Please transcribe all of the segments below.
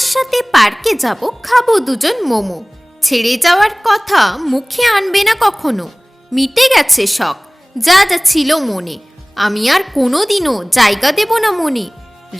তোমার সাথে পার্কে যাব, খাব দুজন মোমো। ছেড়ে যাওয়ার কথা মুখে আনবে না কখনো। মিটে গেছে শখ, যা যা ছিল মনে। আমি আর কোনোদিনও জায়গা দেব না মনে।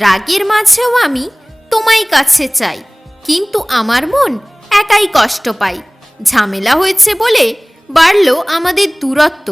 রাগের মাঝেও আমি তোমায় কাছে চাই, কিন্তু আমার মন একাই কষ্ট পাই ঝামেলা হয়েছে বলে বাড়ল আমাদের দূরত্ব।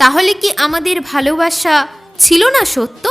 তাহলে কি আমাদের ভালোবাসা ছিল না সত্য?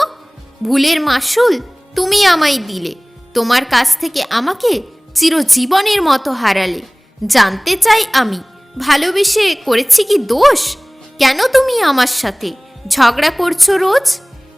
ভুলের মাসুল তুমি আমায় দিলে। তোমার কাছ থেকে আমাকে চিরজীবনের মতো হারালে। জানতে চাই আমি, ভালোবেসে করেছি কি দোষ? কেন তুমি আমার সাথে ঝগড়া করছ রোজ?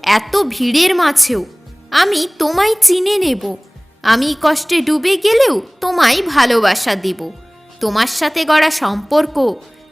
এত ভিড়ের মাঝেও আমি তোমায় চিনে নেব। আমি কষ্টে ডুবে গেলেও তোমায় ভালোবাসা দেব। তোমার সাথে গড়া সম্পর্ক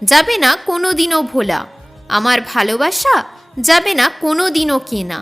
যাবে না কোনোদিনও ভোলা। আমার ভালোবাসা যাবে না কোনোদিনও কেনা।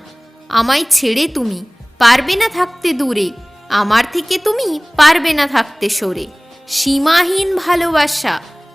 আমায় ছেড়ে তুমি পারবে না থাকতে দূরে। আমার থেকে তুমি পারবে না থাকতে সরে। সীমাহীন ভালোবাসা,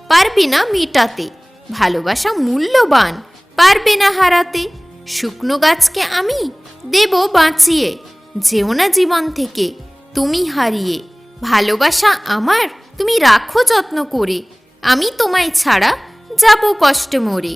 পারবে না মেটাতে। ভালোবাসা মূল্যবান, পারবে না হারাতে। শুকনো গাছকে আমি দেব বাঁচিয়ে। যেও না জীবন থেকে, তুমি হারিয়ে। ভালোবাসা আমার, তুমি রাখো যত্ন করে। আমি তোমায় ছাড়া যাব কষ্ট মরে।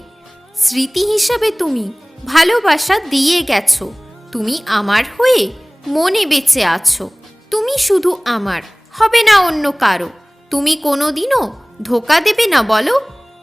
স্মৃতি হিসাবে তুমি ভালোবাসা দিয়ে গেছো। তুমি আমার হয়ে মনে বেঁচে আছো। তুমি শুধু আমার, হবে না অন্য কারও। তুমি কোনোদিনও ধোকা দেবে না বলো,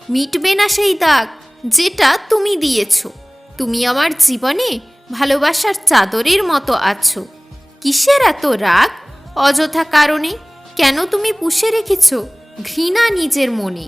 মিটবে না সেই দাগ যেটা তুমি দিয়েছ। তুমি আমার জীবনে ভালোবাসার চাদরের মতো আছো। কিসের এত রাগ? অযথা কারণে কেন তুমি পুষে রেখেছো ঘৃণা নিজের মনে?